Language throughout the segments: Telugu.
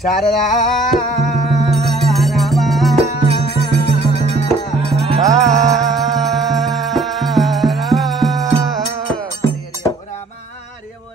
శారదా రామ ఓ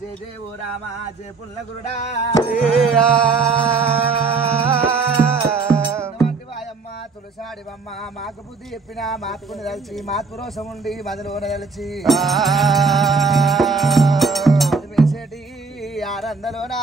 జయ జయ ఓ రామ జయ పుల్లగురుడా గురుడా తులసాడివమ్మ మాకు బుద్ధి చెప్పిన మాత్కుని తలిచి మాత్కు ఉండి మదిలోన తలిచి ఆరందలోనా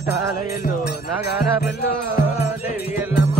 నంది పుట్టాలయలు నగర పిల్లు దేవి ఎల్లమ్మ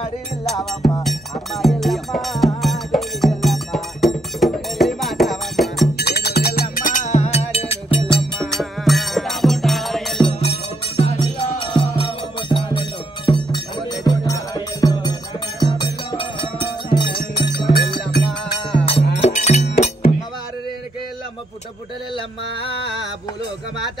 భూలోక మాత.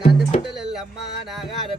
నంది పుట్టలెల్లమ్మ నాగార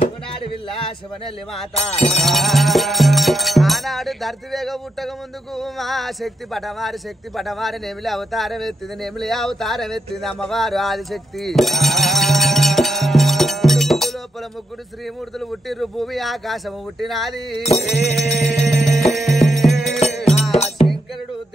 శివనాడి విల్ల శివనెల్లి మాత. ఆనాడు ధరతి వేగ పుట్టక ముందుకు మా శక్తి పటవారి శక్తి పటవారి నెమిలి అవతారం ఎత్తింది నెమిలి అవతారం ఎత్తింది అమ్మవారు ఆదిశక్తి. లోపల ముగ్గురు శ్రీమూర్తులు పుట్టిర్రు భూమి ఆకాశము పుట్టినాది.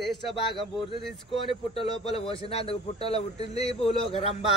శ్రేష్ట భాగం పూర్తి తీసుకొని పుట్ట లోపల పోసినందుకు పుట్టలో పుట్టింది భూలోక రంభ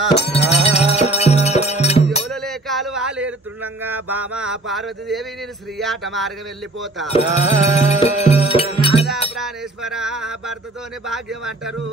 ఎవరు లేకాలు తృణంగా బామ పార్వతీదేవి నేను శ్రీ ఆట మార్గం వెళ్ళిపోతా. రాధా ప్రాణేశ్వర భర్తతోని భాగ్యం అంటారు.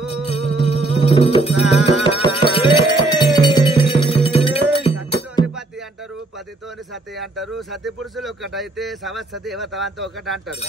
పతి అంటారు పతితోని సతి అంటారు. సతి పురుషులు ఒకటైతే సమస్త దేవత అంతా ఒకటి అంటారు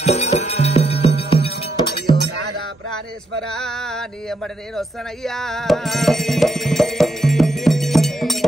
అయ్యో నాదా ప్రాణేశ్వర నీ ఎమ్మడి నేను వస్తానయ్యా.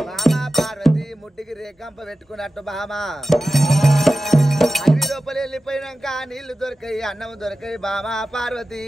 బామ పార్వతి ముట్టికి రేకంప పెట్టుకున్నట్టు బామా. అడవి లోపల వెళ్ళిపోయినాక నీళ్ళు దొరికాయి అన్నం దొరికాయి బామా పార్వతి.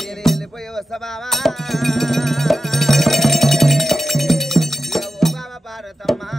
నేను వెళ్ళిపోయి వస్తా బామా. ఇక పార్వతమ్మా.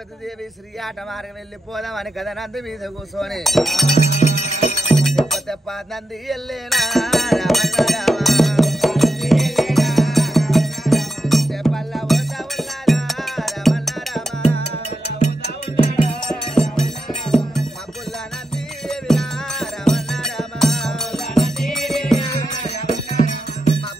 పార్వతీదేవి శ్రీ ఆట మార్గం వెళ్ళిపోదామని కదా నంది మీద కూర్చొని. తెప్ప నంది వెళ్ళేనా? రామ.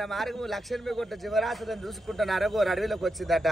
పార్వతీదేవి మార్గము లక్ష్మీ గుట్ట జీవరాశులను చూసుకుంటున్న అరగో అడవిలోకి వచ్చిందట.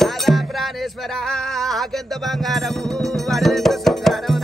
రాధా ప్రాణేశ్వర ఆకెంత బంగారము అడవి శృంగారం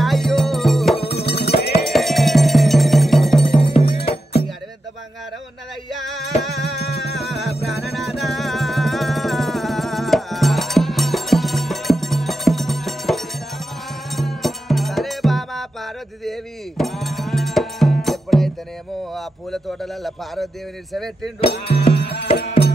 పార్వదేవిని సెవెట్టిండు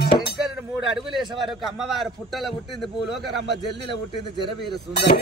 శంకరుడు మూడు అడుగులు వేసే వరకు అమ్మవారు పుట్టల పుట్టింది భూలోకరమ్మ జల్లిల పుట్టింది జరవీరు సుందరి.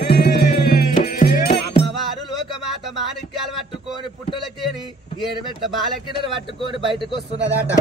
అమ్మవారు లోకమాత మాణిక్యాలు పట్టుకొని పుట్టలకేని ఏడుమెట్ల బాలకినరు పట్టుకొని బయటకు వస్తున్నదట.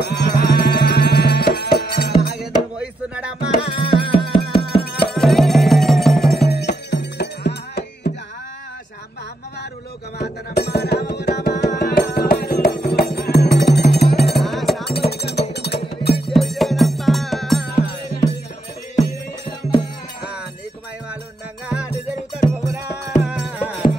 నాగేంద్ర పోయిస్తున్నాడమ్మా అమ్మవారు అమ్మవారు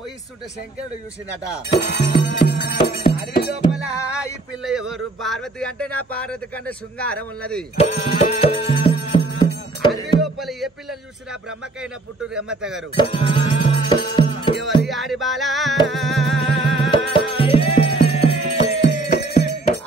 మోయిస్తుంటే శంకరుడు చూసిందట అడవి లోపల ఈ పిల్ల ఎవరు? పార్వతి అంటే నా పార్వతి కంటే శృంగారం ఉన్నది. అడవి లోపల ఏ పిల్లని చూసినా బ్రహ్మకైన పుట్టు రెమ్మత గారు. ఎవరి ఆడి బాల?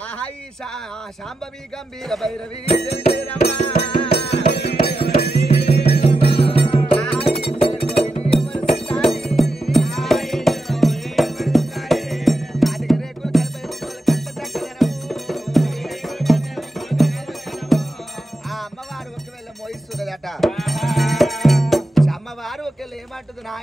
ఆహా శాంభవి గంభీర భైరవి.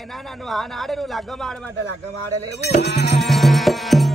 నాయన నన్ను ఆనాడు నువ్వు లగ్గమాడమంట లగ్గమాడలేవు.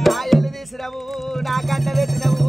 నా ఎల్లు తీసినవు నా కట్ట పెట్టినవు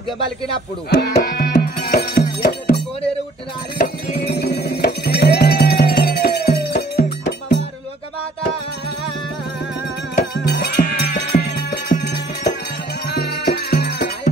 పుట్టు పలికినప్పుడు. కోనేరు పుట్టినారి అమ్మవారు లోకమాత.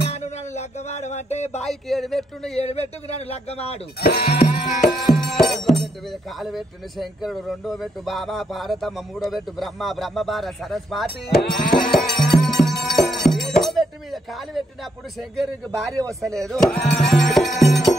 నన్ను లగ్గమాడు అంటే బాయికి ఏడు మెట్టుండు ఏడు మెట్టుకు నన్ను లగ్గమాడు రెండో మీద కాలు పెట్టుండు శంకరుడు రెండో పెట్టు బామ పార్వతమ్మ మూడో పెట్టు బ్రహ్మ బ్రహ్మ భార సరస్వతి. ఏడో మీద కాలు పెట్టినప్పుడు శంకరుడికి భార్య వస్తలేదు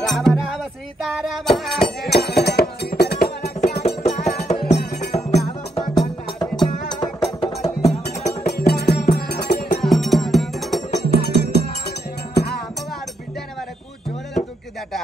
రామరామ సీతారామ సీతారామ ఆ అమ్మవారు బిడ్డన వరకు జోడల దుక్కిందట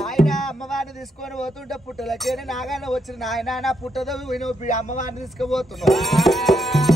ఆయన అమ్మవారిని తీసుకొని పోతుంటే పుట్టలకేని నాగాన వచ్చిన నాయన నా పుట్టదో నువ్వు అమ్మవారిని తీసుకుపోతున్నావు కొడుకా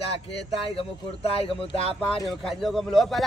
జాకేతాయిగము కుర్తాయిగము దాపార్యము కంజోగము లోపల.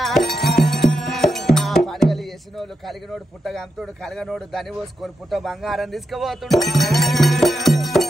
ఆ పండుగలు వేసినోళ్ళు కలిగినోడు పుట్ట అమ్ముతాడు కలగనోడు దని పోసుకొని పుట్ట బంగారం తీసుకుపోతుడు.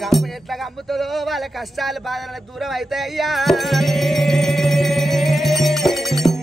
గమ్ము ఎట్లా అమ్ముతుందో వాళ్ళ కష్టాలు బాధలకు దూరం అవుతాయ్యా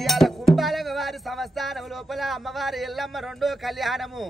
ఇవాళ కుంభాల వారి సంస్థానం లోపల అమ్మవారి ఎల్లమ్మ రెండో కళ్యాణము.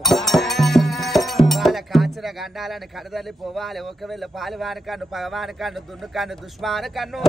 వాళ్ళ కాచిన గండాలను కడదలి పోవాలి. ఒకవేళ పాలివాని కన్ను పగవాని కన్ను దున్ను కన్ను దుష్మాన కన్ను.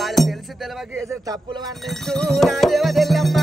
వాళ్ళు తెలిసి తెలవక చేసిన తప్పులు అందించు రాజేవ తెల్లమ్మ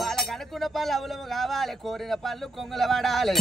వాళ్ళకు అనుకున్న పళ్ళు అవులము కావాలి కోరిన పళ్ళు కొంగుల పడాలి.